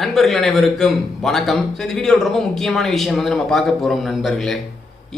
நண்பர்கள் அனைவருக்கும் வணக்கம். ஸோ இந்த வீடியோவில் ரொம்ப முக்கியமான விஷயம் வந்து நம்ம பார்க்க போகிறோம் நண்பர்களே.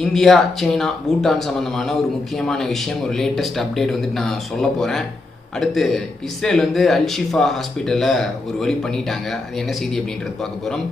இந்தியா சைனா பூட்டான் சம்மந்தமான ஒரு முக்கியமான விஷயம் ஒரு லேட்டஸ்ட் அப்டேட் வந்துட்டு நான் சொல்ல போகிறேன் அடுத்து இஸ்ரேல் வந்து அல்ஷிஃபா ஹாஸ்பிட்டலில் ஒரு வழி பண்ணிட்டாங்க. அது என்ன செய்தி அப்படின்றது பார்க்க போகிறோம்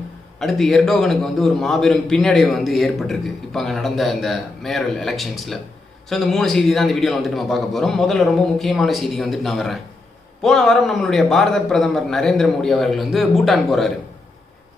அடுத்து எர்டோகனுக்கு வந்து ஒரு மாபெரும் பின்னடைவு வந்து ஏற்பட்டிருக்கு. இப்போ அங்கே நடந்த இந்த மேரல் எலெக்ஷன்ஸில் ஸோ இந்த மூணு செய்தி தான் இந்த வீடியோவில் வந்துட்டு நம்ம பார்க்க போகிறோம் முதல்ல ரொம்ப முக்கியமான செய்தி வந்துட்டு நான் வர்றேன். போன வாரம் நம்மளுடைய பாரத பிரதமர் நரேந்திர மோடி அவர்கள் வந்து பூட்டான் போகிறாரு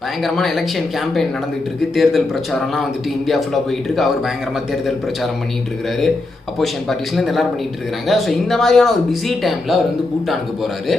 பயங்கரமான எலெக்ஷன் கேம்பெயின் நடந்துகிட்டு இருக்கு. தேர்தல் பிரச்சாரம்லாம் வந்துட்டு இந்தியா ஃபுல்லாக போயிட்டு இருக்கு. அவர் பயங்கரமாக தேர்தல் பிரச்சாரம் பண்ணிட்டு இருக்கிறாரு அப்போசிஷன் பார்ட்டிஸ்லேருந்து எல்லாரும் பண்ணிட்டு இருக்கிறாங்க. ஸோ இந்த மாதிரியான ஒரு பிஸி டைமில் அவர் வந்து பூட்டானுக்கு போகிறாரு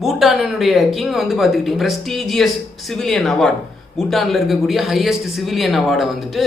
பூட்டானினுடைய கிங் வந்து பார்த்துக்கிட்டிங்க ப்ரெஸ்டீஜியஸ் சிவிலியன் அவார்ட் பூட்டானில் இருக்கக்கூடிய ஹையஸ்ட் சிவிலியன் அவார்டை வந்துட்டு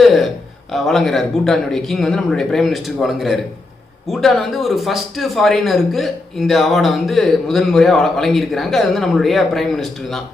வழங்குறாரு. பூட்டானுடைய கிங் வந்து நம்மளுடைய பிரைம் மினிஸ்டருக்கு வழங்குறாரு. பூட்டான் வந்து ஒரு ஃபஸ்ட்டு ஃபாரினருக்கு இந்த அவார்டை வந்து முதல் முறையாக வழங்கியிருக்கிறாங்க. அது வந்து நம்மளுடைய பிரைம் மினிஸ்டர் தான்.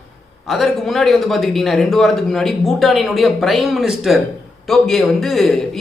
அதற்கு முன்னாடி வந்து பார்த்துக்கிட்டிங்கன்னா ரெண்டு வாரத்துக்கு முன்னாடி பூட்டானினுடைய பிரைம் மினிஸ்டர் டோப்கே வந்து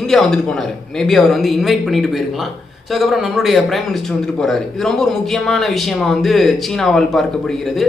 இந்தியா வந்துட்டு போனார். மேபி அவர் வந்து இன்வைட் பண்ணிட்டு போயிருக்கலாம். ஸோ அதுக்கப்புறம் நம்மளுடைய பிரைம் மினிஸ்டர் வந்துட்டு போகிறாரு இது ரொம்ப ஒரு முக்கியமான விஷயமா வந்து சீனாவால் பார்க்கப்படுகிறது.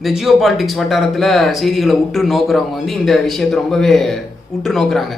இந்த ஜியோ பாலிட்டிக்ஸ் வட்டாரத்தில் செய்திகளை உற்று நோக்குறவங்க வந்து இந்த விஷயத்தை ரொம்பவே உற்று நோக்குறாங்க.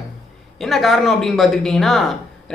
என்ன காரணம் அப்படின்னு பார்த்துக்கிட்டிங்கன்னா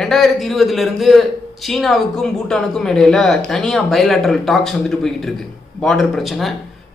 ரெண்டாயிரத்தி இருபதுலேருந்து சீனாவுக்கும் பூட்டானுக்கும் இடையில தனியாக பைலாட்ரல் டாக்ஸ் வந்துட்டு போய்கிட்டு இருக்கு பார்டர் பிரச்சனை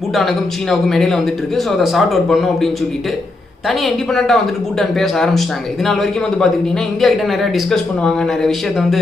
பூட்டானுக்கும் சீனாவுக்கும் இடையில வந்துட்டு இருக்கு ஸோ அதை சார்ட் அவுட் பண்ணும் அப்படின்னு சொல்லிட்டு தனியாக இண்டிபெண்ட்டாக வந்துட்டு பூட்டான் பேச ஆரம்பிச்சிட்டாங்க. இது நாள் வரைக்கும் வந்து பார்த்துக்கிட்டிங்கன்னா இந்தியா கிட்ட நிறையா டிஸ்கஸ் பண்ணுவாங்க நிறைய விஷயத்தை வந்து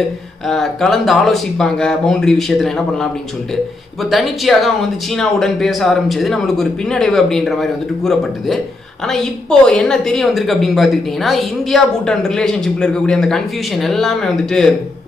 கலந்து ஆலோசிப்பாங்க பவுண்டரி விஷயத்தில் என்ன பண்ணலாம் அப்படின்னு சொல்லிட்டு. இப்போ தனிச்சையாக அவங்க வந்து சீனாவுடன் பேச ஆரம்பிச்சது நம்மளுக்கு ஒரு பின்னடைவு அப்படின்ற மாதிரி வந்துட்டு கூறப்பட்டது. ஆனால் இப்போ என்ன தெரிய வந்திருக்கு அப்படின்னு பார்த்துக்கிட்டிங்கன்னா இந்தியா பூட்டான் ரிலேஷன்ஷிப்பில் இருக்கக்கூடிய அந்த கன்ஃபியூஷன் எல்லாமே வந்துட்டு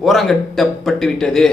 ஓரங்கட்டப்பட்டு விட்டது.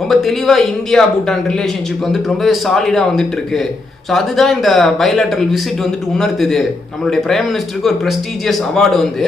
ரொம்ப தெளிவாக இந்தியா பூட்டான் ரிலேஷன்ஷிப் வந்துட்டு ரொம்பவே சாலிடாக வந்துட்டு இருக்கு ஸோ அதுதான் இந்த பைலாட்டரல் விசிட் வந்துட்டு உணர்த்துது. நம்மளுடைய பிரைம் மினிஸ்டருக்கு ஒரு ப்ரெஸ்டீஜியஸ் அவார்டு வந்து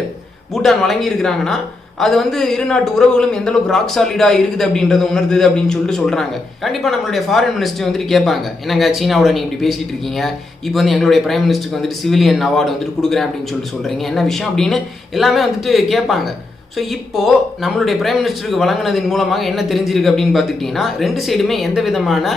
பூட்டான் வழங்கியிருக்கிறாங்கன்னா அது வந்து இரு நாட்டு உறவுகளும் எந்த அளவுக்கு ராக் சாலிடாக இருக்குது அப்படின்றத உணர்ந்தது அப்படின்னு சொல்லிட்டு சொல்கிறாங்க கண்டிப்பாக நம்மளுடைய ஃபாரின் மினிஸ்டர் வந்துட்டு கேட்பாங்க. என்னங்க சீனாவோட நீ இப்படி பேசிட்டு இருக்கீங்க. இப்போ வந்து எங்களுடைய பிரைம் மினிஸ்டருக்கு வந்துட்டு சிவிலியன் அவார்டு வந்துட்டு கொடுக்குறேன் அப்படின்னு சொல்லிட்டு சொல்கிறீங்க என்ன விஷயம் அப்படின்னு எல்லாமே வந்துட்டு கேட்பாங்க. ஸோ இப்போ நம்மளுடைய பிரைம் மினிஸ்டருக்கு வழங்கினதன் மூலமாக என்ன தெரிஞ்சிருக்கு அப்படின்னு பார்த்துக்கிட்டிங்கன்னா ரெண்டு சைடுமே எந்த விதமான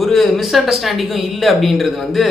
ஒரு மிஸ் அண்டர்ஸ்டாண்டிங்கும் இல்லை அப்படின்றது வந்து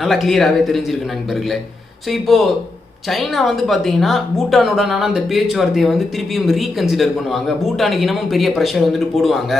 நல்லா கிளியராகவே தெரிஞ்சிருக்கு நண்பர்களே. ஸோ இப்போது சைனா வந்து பார்த்தீங்கன்னா பூட்டானுடனான அந்த பேச்சுவார்த்தையை வந்து திருப்பியும் ரீகன்சிடர் பண்ணுவாங்க. பூட்டானுக்கு இன்னமும் பெரிய ப்ரெஷர் வந்துட்டு போடுவாங்க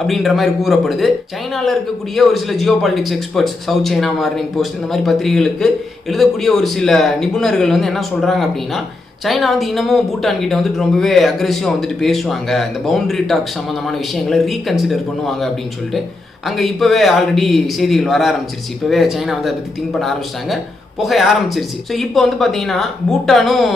அப்படின்ற மாதிரி கூறப்படுது. சைனாவில் இருக்கக்கூடிய ஒரு சில geo politics experts South China Morning Post இந்த மாதிரி பத்திரிகைகளுக்கு எழுதக்கூடிய ஒரு சில நிபுணர்கள் வந்து என்ன சொல்கிறாங்க அப்படின்னா சைனா வந்து இன்னமும் பூட்டான் கிட்ட வந்துட்டு ரொம்பவே அக்ரெசிவாக வந்துட்டு பேசுவாங்க. இந்த பவுண்டரி டாக்ஸ் சம்மந்தமான விஷயங்களை ரீகன்சிடர் பண்ணுவாங்க அப்படின்னு சொல்லிட்டு. அங்கே இப்போவே ஆல்ரெடி செய்திகள் வர ஆரம்பிச்சிருச்சு. இப்போவே சைனா வந்து அதை பற்றி திங்க் பண்ண ஆரம்பிச்சிட்டாங்க. புகை ஆரம்பிச்சிருச்சு. ஸோ இப்போ வந்து பார்த்தீங்கன்னா பூட்டானும்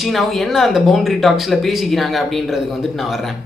சீனாவும் என்ன அந்த பவுண்டரி டாக்ஸில் பேசிக்கிறாங்க அப்படின்றதுக்கு வந்துட்டு நான் வர்றேன்.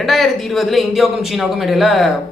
ரெண்டாயிரத்தி இருபதுல இந்தியாவுக்கும் சீனாவுக்கும் இடையில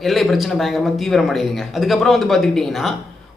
எல்லை பிரச்சனை பயங்கரமாக தீவிரமடையுதுங்க. அதுக்கப்புறம் வந்து பார்த்துக்கிட்டிங்கன்னா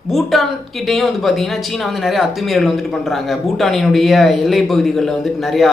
பூட்டான் கிட்டேயும் வந்து பார்த்தீங்கன்னா சீனா வந்து நிறைய அத்துமீறல் வந்துட்டு பண்ணுறாங்க பூட்டானினுடைய எல்லை பகுதிகளில் வந்துட்டு நிறையா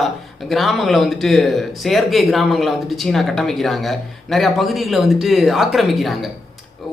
கிராமங்களை வந்துட்டு செயற்கை கிராமங்களை வந்துட்டு சீனா கட்டமைக்கிறாங்க. நிறையா பகுதிகளை வந்துட்டு ஆக்கிரமிக்கிறாங்க.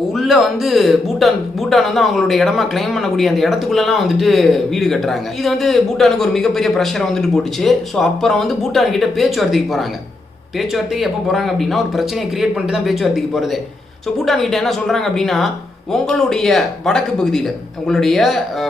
உள்ளே வந்து பூட்டான் பூட்டான் வந்து அவங்களுடைய இடமா கிளைம் பண்ணக்கூடிய அந்த இடத்துக்குள்ளலாம் வந்துட்டு வீடு கட்டுறாங்க. இது வந்து பூட்டானுக்கு ஒரு மிகப்பெரிய ப்ரெஷரை வந்துட்டு போட்டுச்சு. ஸோ அப்புறம் வந்து பூட்டான் கிட்ட பேச்சுவார்த்தைக்கு போகிறாங்க பேச்சுவார்த்தைக்கு எப்போ போகிறாங்க அப்படின்னா ஒரு பிரச்சனையை கிரியேட் பண்ணிட்டு தான் பேச்சுவார்த்தைக்கு போகிறது ஸோ பூட்டான் கிட்ட என்ன சொல்கிறாங்க அப்படின்னா உங்களுடைய வடக்கு பகுதியில் உங்களுடைய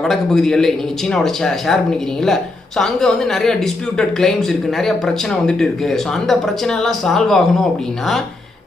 வடக்கு பகுதி எல்லை நீங்கள் சீனாவோட ஷே ஷேர் பண்ணிக்கிறீங்கல்ல. ஸோ அங்கே வந்து நிறைய டிஸ்பியூட்டட் கிளைம்ஸ் இருக்குது நிறைய பிரச்சனை வந்துட்டு இருக்குது ஸோ அந்த பிரச்சனை எல்லாம் சால்வ் ஆகணும் அப்படின்னா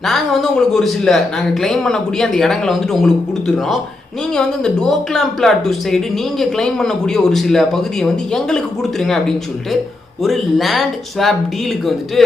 நாங்கள் வந்து உங்களுக்கு ஒரு சில நாங்கள் கிளைம் பண்ணக்கூடிய அந்த இடங்களை வந்துட்டு உங்களுக்கு கொடுத்துட்றோம். நீங்கள் வந்து இந்த டோக்லாம் பிளாட்டு சைடு நீங்கள் கிளைம் பண்ணக்கூடிய ஒரு சில பகுதியை வந்து எங்களுக்கு கொடுத்துருங்க அப்படின்னு சொல்லிட்டு ஒரு லேண்ட் ஸ்வாப் டீலுக்கு வந்துட்டு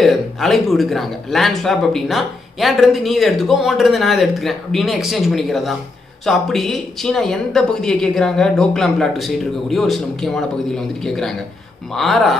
அழைப்பு விடுக்கிறாங்க. லேண்ட் ஸ்வாப் அப்படின்னா என்கிட்ட நீ இதை எடுத்துக்கோ உன்கிட்ட நான் இதை எடுத்துக்கிறேன் அப்படின்னு எக்ஸ்சேஞ்ச் பண்ணிக்கிறது. தான் ஸோ அப்படி சீனா எந்த பகுதியை கேட்குறாங்க டோக்லாம் பிளாட்டு சைடு இருக்கக்கூடிய ஒரு சில முக்கியமான பகுதியில் வந்துட்டு கேட்குறாங்க மாறா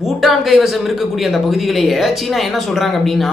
பூட்டான் கைவசம் இருக்கக்கூடிய அந்த பகுதிகளையே சீனா என்ன சொல்கிறாங்க அப்படின்னா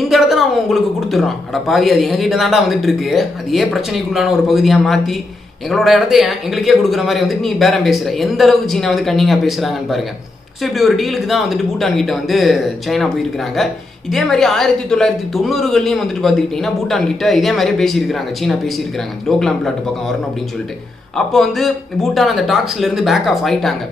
இந்த இடத்த நான் உங்களுக்கு கொடுத்துட்றோம். அட பாவி அது எங்ககிட்ட தாண்டா வந்துட்டு இருக்கு அது ஏன் பிரச்சனைக்குள்ளான ஒரு பகுதியாக மாற்றி எங்களோட இடத்த எங்களுக்கே கொடுக்குற மாதிரி வந்துட்டு நீ பேரம் பேசுகிற எந்த அளவுக்கு சீனா வந்து கன்னிங்காக பேசுகிறாங்கன்னு பாருங்க. ஸோ இப்படி ஒரு டீலுக்கு தான் வந்துட்டு பூட்டான் கிட்ட வந்து சைனா போயிருக்கிறாங்க. இதே மாதிரி ஆயிரத்தி தொள்ளாயிரத்தி தொண்ணூறுகள்லையும் வந்துட்டு பார்த்துக்கிட்டிங்கன்னா பூட்டான் கிட்ட இதே மாதிரியே பேசியிருக்கிறாங்க. சீனா பேசியிருக்கிறாங்க. டோக்லாம் பிளாட்டு பக்கம் வரணும் அப்படின்னு சொல்லிட்டு. அப்போ வந்து பூட்டான் அந்த டாக்ஸ்லேருந்து பேக் ஆஃப் ஆயிட்டாங்க.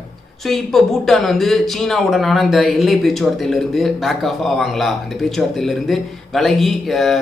ஸோ இப்போ பூட்டான் வந்து சீனாவுடனான அந்த எல்லை பேச்சுவார்த்தையிலேருந்து பேக் ஆஃப் ஆவாங்களா? அந்த பேச்சுவார்த்தையிலேருந்து விலகி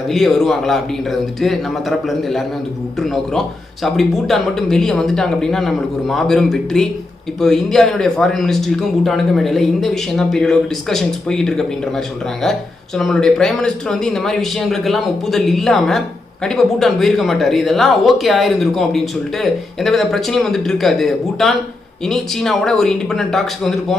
வெளியே வருவாங்களா அப்படின்றது வந்துட்டு நம்ம தரப்புலேருந்து எல்லாருமே வந்து உற்று நோக்குறோம். ஸோ அப்படி பூட்டான் மட்டும் வெளியே வந்துட்டாங்க அப்படின்னா நம்மளுக்கு ஒரு மாபெரும் வெற்றி. இப்போ இந்தியாவினுடைய ஃபாரின் மினிஸ்ட்ரிக்கும் பூட்டானுக்கும் இடையில இந்த விஷயம் தான் பெரிய அளவுக்கு டிஸ்கஷன்ஸ் போய்கிட்டு இருக்கு அப்படின்ற மாதிரி சொல்கிறாங்க ஸோ நம்மளுடைய பிரைம் மினிஸ்டர் வந்து இந்த மாதிரி விஷயங்களுக்கெல்லாம் ஒப்புதல் இல்லாமல் கண்டிப்பாக பூட்டான் போயிருக்க மாட்டார். இதெல்லாம் ஓகே ஆயிருந்திருக்கும் அப்படின்னு சொல்லிட்டு எந்தவித பிரச்சனையும் வந்துட்டு இருக்காது. பூட்டான் இனி சீனாவோட ஒரு இண்டிபெண்ட் டாக்ஸ்க்கு வந்துட்டு போக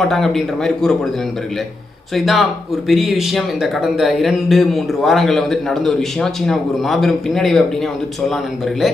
மாட்டாங்க அப்படின்ற மாதிரி கூறப்படுது நண்பர்களே. ஸோ இதுதான் ஒரு பெரிய விஷயம். இந்த கடந்த இரண்டு மூன்று வாரங்களில் வந்துட்டு நடந்த ஒரு விஷயம். சீனாவுக்கு ஒரு மாபெரும் பின்னடைவு அப்படின்னே வந்துட்டு சொல்லலாம் நண்பர்களே.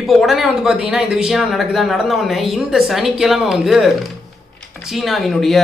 இப்போ உடனே வந்து பார்த்தீங்கன்னா இந்த விஷயம் நடக்குதா? நடந்த உடனே இந்த சனிக்கிழமை வந்து சீனாவினுடைய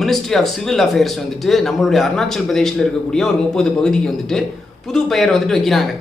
மினிஸ்ட்ரி ஆஃப் சிவில் அஃபேர்ஸ் வந்துட்டு நம்மளுடைய அருணாச்சல் பிரதேஷில் இருக்கக்கூடிய ஒரு முப்பது பகுதிக்கு வந்துட்டு புது பெயர் வந்துட்டு வைக்கிறாங்க.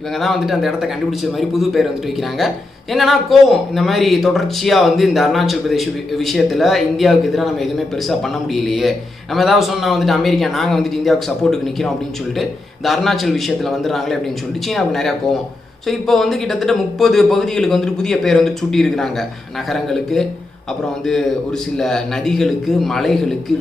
இவங்க தான் வந்துட்டு அந்த இடத்த கண்டுபிடிச்ச மாதிரி புது பெயர் வந்துட்டு வைக்கிறாங்க. என்னன்னா கோவம். இந்த மாதிரி தொடர்ச்சியாக வந்து இந்த அருணாச்சல் பிரதேஷ் வி- இந்தியாவுக்கு எதிராக நம்ம எதுவுமே பெருசாக பண்ண முடியலையே. நம்ம ஏதாவது சொன்னால் வந்துட்டு அமெரிக்கா நாங்கள் வந்துட்டு இந்தியாவுக்கு சப்போர்ட்டுக்கு நிற்கிறோம் அப்படின்னு சொல்லிட்டு இந்த அருணாச்சல் விஷயத்தில் வந்துடுறாங்களே அப்படின்னு சொல்லிட்டு சீனாவுக்கு நிறையா கோவம். ஸோ இப்போ வந்து கிட்டத்தட்ட முப்பது பகுதிகளுக்கு வந்துட்டு புதிய பேர் வந்து சுட்டி இருக்கிறாங்க. நகரங்களுக்கு அப்புறம் வந்து ஒரு சில நதிகளுக்கு மலைகளுக்கு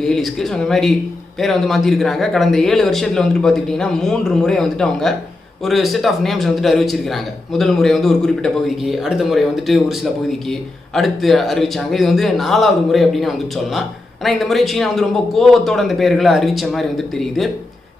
வேலிஸ்க்கு. ஸோ இந்த மாதிரி பேரை வந்து மாற்றிருக்கிறாங்க கடந்த ஏழு வருஷத்தில் வந்துட்டு பார்த்துக்கிட்டிங்கன்னா மூன்று முறை வந்துட்டு அவங்க ஒரு செட் ஆஃப் நேம்ஸ் வந்துட்டு அறிவிச்சிருக்கிறாங்க. முதல் முறை வந்து ஒரு குறிப்பிட்ட பகுதிக்கு அடுத்த முறை வந்துட்டு ஒரு சில பகுதிக்கு அடுத்து அறிவிச்சாங்க. இது வந்து நாலாவது முறை அப்படின்னு வந்துட்டு சொல்லலாம். ஆனால் இந்த முறை சீனா வந்து ரொம்ப கோவத்தோட அந்த பெயர்களை அறிவிச்ச மாதிரி வந்து தெரியுது.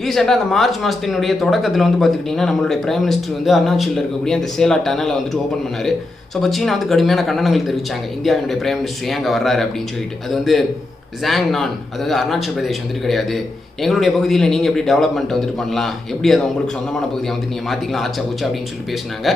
ரீசெண்டாக அந்த மார்ச் மாதத்தினுடைய தொடக்கத்தில் வந்து பார்த்துக்கிட்டிங்கன்னா நம்மளுடைய பிரைம் மினிஸ்டர் வந்து அருணாச்சலில் இருக்கக்கூடிய அந்த சேலா டனலை வந்துட்டு ஓப்பன் பண்ணார். ஸோ அப்போ சீனா வந்து கடுமையான கண்டனங்கள் தெரிவிச்சாங்க. இந்தியாவினுடைய பிரைம் மினிஸ்டர் ஏன் அங்கே வர்றாரு அப்படின்னு சொல்லிட்டு. அது வந்து ஜாங் நான் அதாவது அருணாச்சல் பிரதேஷ் வந்துட்டு கிடையாது. எங்களுடைய பகுதியில் நீங்கள் எப்படி டெவலப்மெண்ட் வந்துட்டு பண்ணலாம்? எப்படி அதை உங்களுக்கு சொந்தமான பகுதியை வந்து நீங்கள் மாற்றிக்கலாம் ஆச்சா போச்சு அப்படின்னு சொல்லி பேசினாங்க.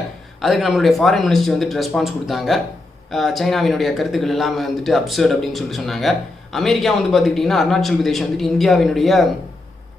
அதுக்கு நம்மளுடைய ஃபாரின் மினிஸ்டர் வந்துட்டு ரெஸ்பான்ஸ் கொடுத்தாங்க. சைனாவினுடைய கருத்துக்கள் எல்லாமே வந்துட்டு அப்சர்ட் அப்படின்னு சொல்லிட்டு சொன்னாங்க. அமெரிக்கா வந்து பார்த்துக்கிட்டிங்கன்னா அருணாச்சல் பிரதேஷ் வந்துட்டு இந்தியாவினுடைய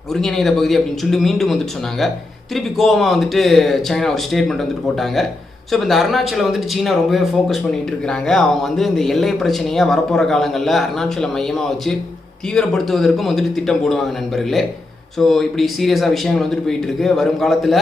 ஒருங்கிணைந்த பகுதி அப்படின்னு சொல்லி மீண்டும் வந்துட்டு சொன்னாங்க. திருப்பி கோவமாக வந்துட்டு சைனா ஒரு ஸ்டேட்மெண்ட் வந்துட்டு போட்டாங்க. ஸோ இப்போ இந்த அருணாச்சலை வந்துட்டு சீனா ரொம்பவே ஃபோக்கஸ் பண்ணிகிட்டு இருக்கிறாங்க. அவங்க வந்து இந்த எல்லை பிரச்சனையை வரப்போகிற காலங்களில் அருணாச்சலை மையமாக வச்சு தீவிரப்படுத்துவதற்கும் வந்துட்டு திட்டம் போடுவாங்க நண்பர்களே. ஸோ இப்படி சீரியஸாக விஷயங்கள் வந்துட்டு போயிட்டு இருக்கு. வரும் காலத்தில்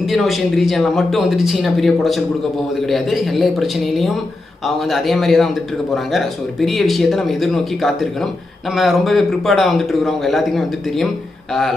இந்தியன் ஓஷியன் ரீஜனில் மட்டும் வந்துட்டு சீனா பெரிய குடைச்சல் கொடுக்க போவது கிடையாது. எல்லை பிரச்சனையிலையும் அவங்க வந்து அதே மாதிரியே தான் வந்துட்டு இருக்க போகிறாங்க ஸோ ஒரு பெரிய விஷயத்தை நம்ம எதிர்நோக்கி காத்திருக்கணும். நம்ம ரொம்பவே ப்ரிப்பேர்டாக வந்துட்டு இருக்கிறவங்க எல்லாத்துக்குமே வந்து தெரியும்.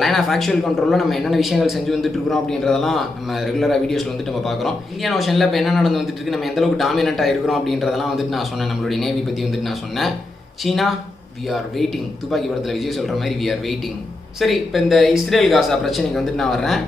லைன் ஆஃப் ஆக்சுவல் கண்ட்ரோலில் நம்ம என்னென்ன விஷயங்கள் செஞ்சு வந்துட்டு இருக்கிறோம் அப்படின்றதெல்லாம் நம்ம ரெகுலராக வீடியோஸில் வந்துட்டு நம்ம பார்க்குறோம். இந்தியன் ஓஷனில் இப்போ என்ன நடந்து வந்துட்டு இருக்கு நம்ம எந்தளவுக்கு டாமினண்ட்டாக இருக்கிறோம் அப்படின்றதெல்லாம் வந்துட்டு நான் சொன்னேன். நம்மளுடைய நேவி பற்றி வந்துட்டு நான் சொன்னேன். சீனா வி ஆர் வெயிட்டிங் துப்பாக்கி படத்தில் விஜய் சொல்கிற மாதிரி வி ஆர் வெயிட்டிங் சரி இப்போ இந்த இஸ்ரேல் காசா பிரச்சனைக்கு வந்துட்டு நான் வர்றேன்.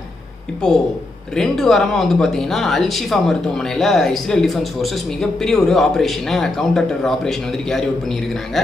இப்போது ரெண்டு வாரமாக வந்து பார்த்தீங்கன்னா அல்ஷிஃபா மருத்துவமனையில் இஸ்ரேல் டிஃபென்ஸ் ஃபோர்ஸஸ் மிகப்பெரிய ஒரு ஆப்ரேஷனை கவுண்டர் டெரர் ஆப்ரேஷன் வந்துட்டு கேரி அவுட் பண்ணியிருக்கிறாங்க.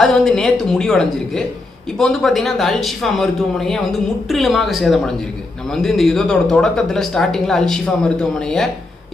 அது வந்து நேற்று முடிவடைஞ்சிருக்கு. இப்போ வந்து பார்த்தீங்கன்னா அந்த அல்ஷிஃபா மருத்துவமனையை வந்து முற்றிலுமாக சேதமடைஞ்சிருக்கு. நம்ம வந்து இந்த யுத்தத்தோட தொடக்கத்தில் ஸ்டார்டிங்கில் அல்ஷிஃபா மருத்துவமனையை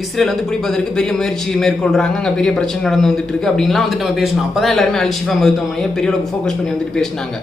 இஸ்ரேல் வந்து பிடிப்பதற்கு பெரிய முயற்சி மேற்கொள்கிறாங்க அங்கே பெரிய பிரச்சனை நடந்து வந்துட்டு இருக்கு அப்படின்லாம் வந்துட்டு நம்ம பேசணும். அப்போ தான் எல்லாருமே அல்ஷிஃபா மருத்துவமனையை பெரிய அளவுக்கு ஃபோக்கஸ் பண்ணி வந்துட்டு பேசினாங்க.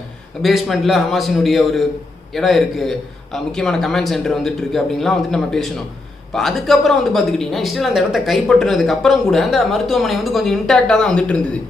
பேஸ்மெண்ட்டில் ஹமாசினுடைய ஒரு இடம் இருக்குது முக்கியமான கமாண்ட் சென்டர் வந்துட்டு இருக்கு அப்படின்லாம் வந்துட்டு நம்ம பேசணும். இப்போ அதுக்கப்புறம் வந்து பார்த்துக்கிட்டிங்கன்னா இஸ்ரேல் அந்த இடத்த கைப்பற்றினதுக்கு அப்புறம் கூட அந்த மருத்துவமனை வந்து கொஞ்சம் இன்டாக்டாக தான் வந்துட்டு இருந்தது.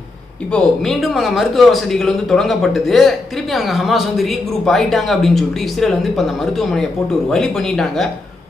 இப்போ மீண்டும் அங்கே மருத்துவ வசதிகள் வந்து தொடங்கப்பட்டது. திருப்பி அங்கே ஹமாஸ் வந்து ரீக்ரூப் ஆயிட்டாங்க அப்படின்னு சொல்லிட்டு இஸ்ரேல் வந்து இப்போ அந்த மருத்துவமனையை போட்டு ஒரு வழி பண்ணிட்டாங்க.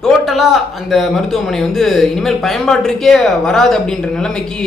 டோட்டலாக அந்த மருத்துவமனை வந்து இனிமேல் பயன்பாட்டிற்கே வராது அப்படின்ற நிலைமைக்கு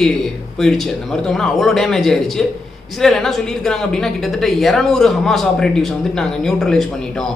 போயிடுச்சு. அந்த மருத்துவமனை அவ்வளோ டேமேஜ் ஆயிடுச்சு இஸ்ரேல் என்ன சொல்லியிருக்கிறாங்க அப்படின்னா கிட்டத்தட்ட இரநூறு ஹமாஸ் ஆப்ரேட்டிவ்ஸ் வந்துட்டு நாங்கள் நியூட்ரலைஸ் பண்ணிட்டோம்.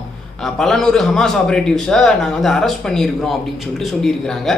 பல நூறு ஹமாஸ் ஆப்ரேட்டிவ்ஸை நாங்கள் வந்து அரெஸ்ட் பண்ணியிருக்கிறோம் அப்படின்னு சொல்லிட்டு சொல்லியிருக்கிறாங்க.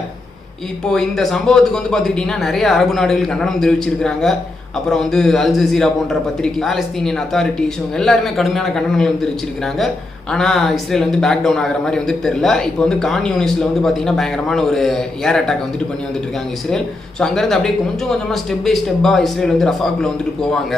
இப்போ இந்த சம்பவத்துக்கு வந்து பார்த்துக்கிட்டிங்கன்னா நிறைய அரபு நாடுகள் கண்டனம் தெரிவிச்சிருக்கிறாங்க. அப்புறம் வந்து அல் ஜசீரா போன்ற பத்திரிகை பாலஸ்தீனியன் அத்தாரிட்டிஸ் இவங்க எல்லாருமே கடுமையான கண்டனங்கள் வந்து தெரிவிச்சிருக்கிறாங்க. ஆனால் இஸ்ரேல் வந்து பேக் டவுன் ஆகிற மாதிரி வந்துட்டு தெரில இப்போ வந்து கான் யூனிஸில் வந்து பார்த்தீங்கன்னா பயங்கரமான ஒரு ஏர் அட்டாக் வந்துட்டு பண்ணி வந்துட்டு இருக்காங்க இஸ்ரேல். ஸோ அங்கேருந்து அப்படியே கொஞ்சம் கொஞ்சமாக ஸ்டெப் பை ஸ்டெப்பாக இஸ்ரேல் வந்து ரஃபாக்கில் வந்துட்டு போவாங்க.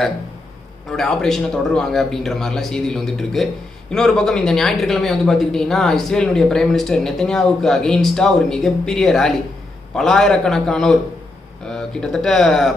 அவருடைய ஆப்ரேஷனை தொடருவாங்க அப்படின்ற மாதிரிலாம் செய்திகள் வந்துட்டு இருக்கு. இன்னொரு பக்கம் இந்த ஞாயிற்றுக்கிழமை வந்து பார்த்துக்கிட்டிங்கன்னா இஸ்ரேலினுடைய பிரைம் மினிஸ்டர் நெத்தன்யாவுக்கு அகெயின்ஸ்டாக ஒரு மிகப்பெரிய ரேலி பலாயிரக்கணக்கானோர் கிட்டத்தட்ட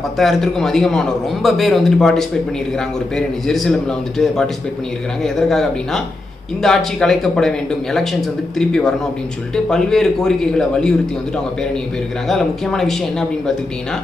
பத்தாயிரத்திற்கும் அதிகமானோர் ரொம்ப பேர் வந்துட்டு பார்ட்டிசிபேட் பண்ணியிருக்கிறாங்க. ஒரு பேர் ஜெருசலமில் வந்துட்டு பார்ட்டிசிபேட் பண்ணியிருக்கிறாங்க. எதற்காக அப்படின்னா இந்த ஆட்சி கலைக்கப்பட வேண்டும் எலெக்ஷன்ஸ் வந்து திருப்பி வரணும் அப்படின்னு சொல்லிட்டு பல்வேறு கோரிக்கைகளை வலியுறுத்தி வந்துட்டு அவங்க பேரணியை போயிருக்கிறாங்க. அதில் முக்கியமான விஷயம் என்ன அப்படின்னு பார்த்துக்கிட்டிங்கன்னா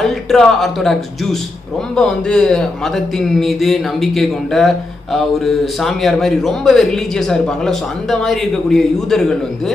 அல்ட்ரா ஆர்த்தோடாக்ஸ் ஜூஸ் ரொம்ப வந்து மதத்தின் மீது நம்பிக்கை கொண்ட ஒரு சாமியார் மாதிரி ரொம்பவே ரிலீஜியஸாக இருப்பாங்களோ ஸோ அந்த மாதிரி இருக்கக்கூடிய யூதர்கள் வந்து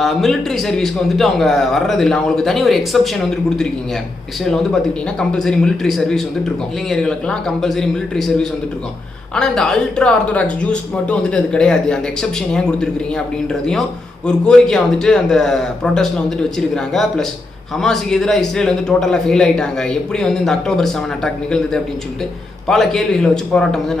மிலிட்ரி சர்வீஸ்க்கு வந்துட்டு அவங்க வர்றதில்லை அவங்களுக்கு தனி ஒரு எக்ஸப்ஷன் வந்துட்டு கொடுத்துருக்கீங்க. இஸ்ரேலில் வந்து பார்த்துக்கிட்டிங்கன்னா கம்பல்சரி மிலிட்ரி சர்வீஸ் வந்துட்டு இருக்கும். இளைஞர்களுக்கெல்லாம் கம்பல்சரி மிலிட்ரி சர்வீஸ் வந்துட்டு இருக்கும். ஆனால் இந்த அல்ட்ரா ஆர்த்தோடாக்ஸ் ஜூஸ்க்கு மட்டும் வந்துட்டு அது கிடையாது. அந்த எக்ஸப்ஷன் ஏன் கொடுத்துருக்குறீங்க அப்படின்றதையும் ஒரு கோரிக்கையாக வந்துட்டு அந்த ப்ரொட்டஸ்ட்டில் வந்துட்டு வச்சிருக்கிறாங்க. ப்ளஸ் ஹமாஸுக்கு எதிராக இஸ்ரேல் வந்து டோட்டலாக ஃபெயில் ஆயிட்டாங்க. எப்படி வந்து இந்த அக்டோபர் செவன் அட்டாக் நிகழ்ந்தது அப்படின்னு சொல்லிட்டு பல கேள்விகளை வச்சு போராட்டம் வந்து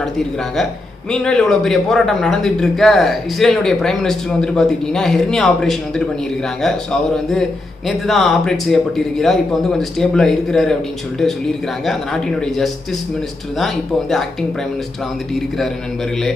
நடத்தியிருக்கிறாங்க. மீன்வேல் இவ்வளோ பெரிய போராட்டம் நடந்துட்டு இருக்க இஸ்ரேலுடைய பிரைம் மினிஸ்டர் வந்துட்டு பார்த்துக்கிட்டிங்கன்னா ஹெர்னியா ஆப்ரேஷன் வந்துட்டு பண்ணியிருக்கிறாங்க. ஸோ அவர் வந்து நேற்று தான் ஆப்ரேட் செய்யப்பட்டிருக்கிறார். இப்போ வந்து கொஞ்சம் ஸ்டேபிளாக இருக்கிறாரு அப்படின்னு சொல்லிட்டு சொல்லியிருக்கிறாங்க. அந்த நாட்டினுடைய ஜஸ்டிஸ் மினிஸ்டர் தான் இப்போ வந்து ஆக்டிங் பிரைம் மினிஸ்டராக வந்துட்டு இருக்கிறாரு நண்பர்களே.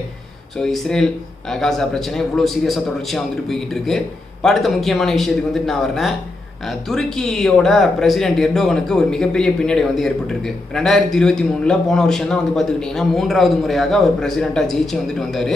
ஸோ இஸ்ரேல் காசா பிரச்சனை இவ்வளோ சீரியஸாக தொடர்ச்சியாக வந்துட்டு போய்கிட்டு இருக்கு அடுத்த முக்கியமான விஷயத்துக்கு வந்துட்டு நான் வரேன் துருக்கியோட பிரசிடென்ட் எர்டோகனுக்கு ஒரு மிகப்பெரிய பின்னடை வந்து ஏற்பட்டிருக்கு. ரெண்டாயிரத்தி இருபத்தி மூணில் போன வருஷம் தான் வந்து பார்த்துக்கிட்டிங்கன்னா மூன்றாவது முறையாக அவர் பிரசிடெண்ட்டாக ஜெயிச்சு வந்துட்டு வந்தார்.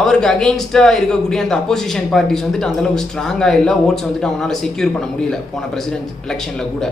அவருக்கு அகெயின்ஸ்டாக இருக்கக்கூடிய அந்த அப்போசிஷன் பார்ட்டிஸ் வந்துட்டு அந்தளவுக்கு ஸ்ட்ராங்காக இல்லை ஓட்ஸ் வந்துட்டு அவங்களால செக்யூர் பண்ண முடியல போன பிரசிடென்ட் எலெக்ஷனில் கூட.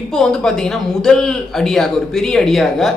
இப்போ வந்து பார்த்தீங்கன்னா முதல் அடியாக ஒரு பெரிய அடியாக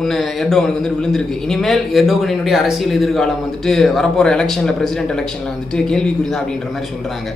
ஒன்று எர்டோகனுக்கு வந்துட்டு விழுந்திருக்கு. இனிமேல் எர்டோகனினுடைய அரசியல் எதிர்காலம் வந்துட்டு வரப்போகிற எலெக்ஷனில் பிரசிடென்ட் எலெக்ஷனில் வந்துட்டு கேள்விக்குறி தான் அப்படின்ற மாதிரி சொல்கிறாங்க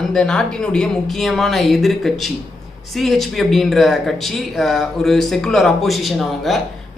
அந்த நாட்டினுடைய முக்கியமான எதிர்கட்சி சிஹெச்பி அப்படின்ற கட்சி ஒரு செக்குலர் அப்போசிஷன் அவங்க.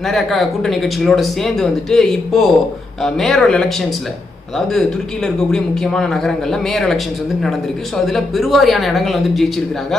நிறைய க கூட்டணி கட்சிகளோட சேர்ந்து வந்துட்டு இப்போது மேயரல் எலெக்ஷன்ஸில் அதாவது துருக்கியில் இருக்கக்கூடிய முக்கியமான நகரங்களில் மேயர் எலெக்ஷன்ஸ் வந்துட்டு நடந்திருக்கு. ஸோ அதில் பெருவாரியான இடங்கள் வந்து ஜெயிச்சிருக்கிறாங்க.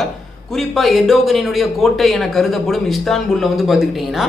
குறிப்பாக எர்டோகனினுடைய கோட்டை என கருதப்படும் இஸ்தான்புல்ல வந்து பார்த்துக்கிட்டிங்கன்னா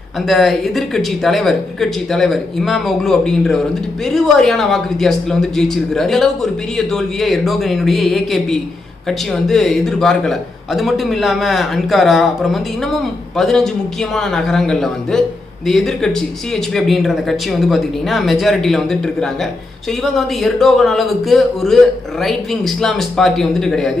அந்த எதிர்க்கட்சி தலைவர் எதிர்கட்சி தலைவர் இமாம் ஒக்லு அப்படின்றவர் வந்துட்டு பெருவாரியான வாக்கு வித்தியாசத்தில் வந்து ஜெயிச்சிருக்கிறார். அளவுக்கு ஒரு பெரிய தோல்வியை எர்டோகனினுடைய ஏகேபி கட்சி வந்து எதிர்பார்க்கல. அது மட்டும் இல்லாமல் அன்காரா அப்புறம் வந்து இன்னமும் பதினஞ்சு முக்கியமான நகரங்களில் வந்து இந்த எதிர்க்கட்சி சிஹெச்பி அப்படின்ற அந்த கட்சி வந்து பார்த்துக்கிட்டிங்கன்னா மெஜாரிட்டியில் வந்துட்டு இருக்கிறாங்க. ஸோ இவங்க வந்து எர்டோகன் அளவுக்கு ஒரு ரைட் விங் இஸ்லாமிஸ்ட் பார்ட்டி வந்துட்டு கிடையாது.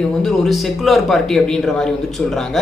இவங்க வந்து ஒரு செக்குலர் பார்ட்டி அப்படின்ற மாதிரி வந்துட்டு சொல்கிறாங்க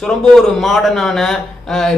ஸோ ரொம்ப ஒரு மாடர்னான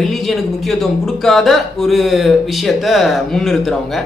ரிலீஜியனுக்கு முக்கியத்துவம் கொடுக்காத ஒரு விஷயத்த முன்னிறுத்துறவங்க.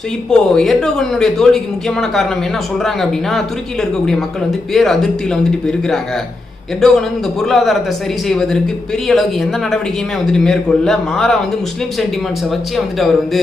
ஸோ இப்போ எர்டோகனுடைய தோல்விக்கு முக்கியமான காரணம் என்ன சொல்கிறாங்க அப்படின்னா துருக்கியில் இருக்கக்கூடிய மக்கள் வந்து பேர் அதிருப்தியில் வந்துட்டு இப்போ இருக்கிறாங்க. எர்டோகன் வந்து இந்த பொருளாதாரத்தை சரி செய்வதற்கு பெரிய அளவுக்கு எந்த நடவடிக்கையுமே வந்துட்டு மேற்கொள்ள மாறா வந்து முஸ்லீம் சென்டிமெண்ட்ஸை வச்சே வந்துட்டு அவர் வந்து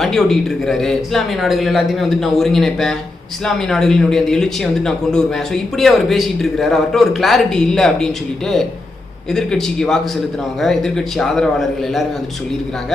வண்டி ஓட்டிக்கிட்டு இருக்கிறாரு. இஸ்லாமிய நாடுகள் எல்லாத்தையுமே வந்துட்டு நான் ஒருங்கிணைப்பேன். இஸ்லாமிய நாடுகளினுடைய அந்த எழுச்சியை வந்துட்டு நான் கொண்டு வருவேன். ஸோ இப்படியே அவர் பேசிகிட்டு இருக்கிறாரு. அவர்கிட்ட ஒரு கிளாரிட்டி இல்லை அப்படின்னு சொல்லிட்டு எதிர்க்கட்சிக்கு வாக்கு செலுத்தினவங்க எதிர்க்கட்சி ஆதரவாளர்கள் எல்லாருமே வந்துட்டு சொல்லியிருக்கிறாங்க.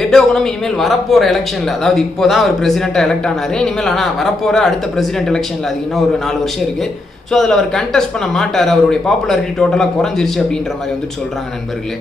எர்டோகனும் இனிமேல் வரப்போற எலெக்ஷன்ல அதாவது இப்போதான் அவர் பிரசிடென்ட்டா எலெக்ட் ஆனாரு இனிமேல் ஆனால் வரப்போற அடுத்த பிரசிடென்ட் எலெக்ஷன்ல அது இன்னும் ஒரு நாலு வருஷம் இருக்கு. ஸோ அதில் அவர் கண்டெஸ்ட் பண்ண மாட்டார் அவருடைய பாப்புலாரிட்டி டோட்டலாக குறைஞ்சிருச்சு அப்படின்ற மாதிரி வந்துட்டு சொல்றாங்க நண்பர்களே.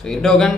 ஸோ எர்டோகன்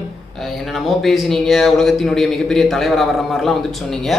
என்னென்னமோ பேசினீங்க உலகத்தினுடைய மிகப்பெரிய தலைவராக வர்ற மாதிரிலாம் வந்துட்டு சொன்னீங்க.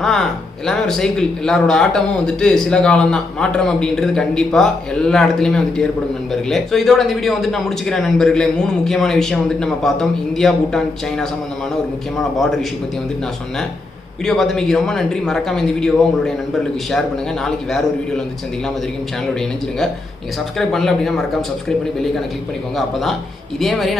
ஆனால் எல்லாமே ஒரு சைக்கிள் எல்லாரோட ஆட்டமும் வந்துட்டு சில காலம் தான் மாற்றம் அப்படின்றது கண்டிப்பாக எல்லா இடத்துலையுமே வந்துட்டு ஏற்படும் நண்பர்களே. ஸோ இதோட இந்த வீடியோ வந்துட்டு நான் முடிச்சுக்கிறேன் நண்பர்களே. மூணு முக்கியமான விஷயம் வந்துட்டு நம்ம பார்த்தோம். இந்தியா பூட்டான் சைனா சம்பந்தமான ஒரு முக்கியமான பார்டர் இஷ்யூ பற்றி வந்துட்டு நான் சொன்னேன். வீடியோ பார்த்தமைக்கு ரொம்ப நன்றி. மறக்காம இந்த வீடியோவை உங்களுடைய நண்பர்களுக்கு ஷேர் பண்ணுங்கள் நாளைக்கு வேற ஒரு வீடியோவில் வந்து சந்திக்கலாம். அது வரைக்கும் சேனலோட இணைஞ்சிருங்க. நீங்கள் சப்ஸ்கிரைப் பண்ணல அப்படின்னா மறக்காம சப்ஸ்கிரைப் பண்ணி பெல்லைக்கான கிளிக் பண்ணிக்கோங்க. அப்போ தான் இதே மாதிரி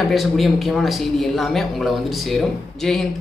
நான் பேசக்கூடிய முக்கியமான செய்தி எல்லாமே உங்களை வந்துட்டு சேரும். ஜெய்ஹிந்த்